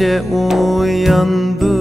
gece uyandım.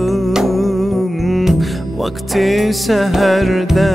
Vakti seherde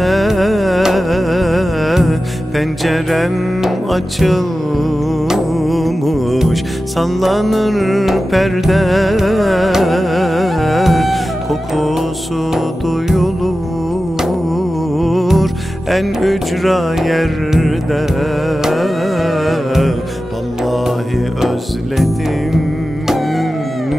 Pencerem açılmış. Sallanır perde Kokusu duyulur En ücra yerde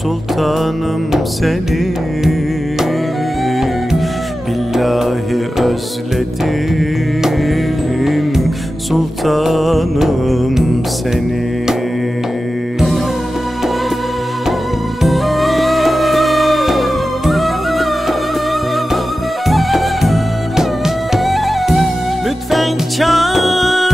Sultanım seni Billahi özledim Sultanım seni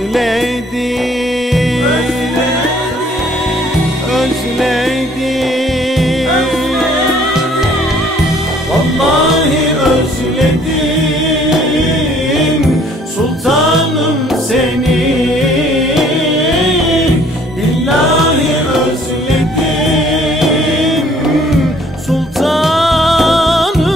Özledim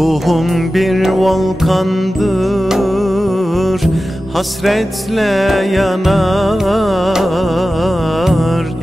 Ruhum bir volkandır Hasretle yanar.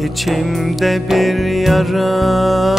İçimde bir yara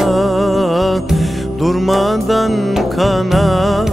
Durmadan kanar.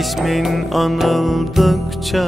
İsmin anıldıkça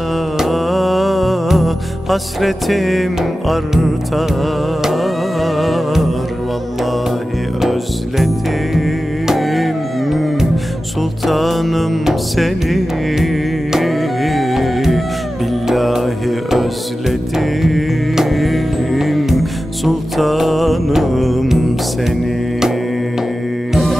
Hasretim artar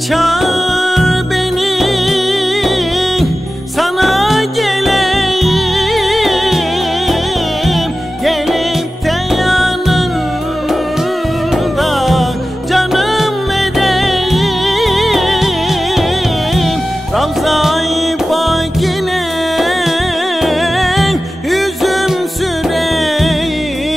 chance.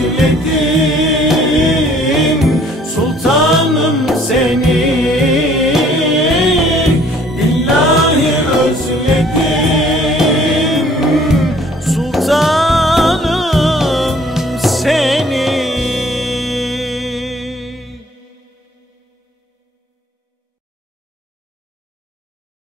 özledim. Sultanım seni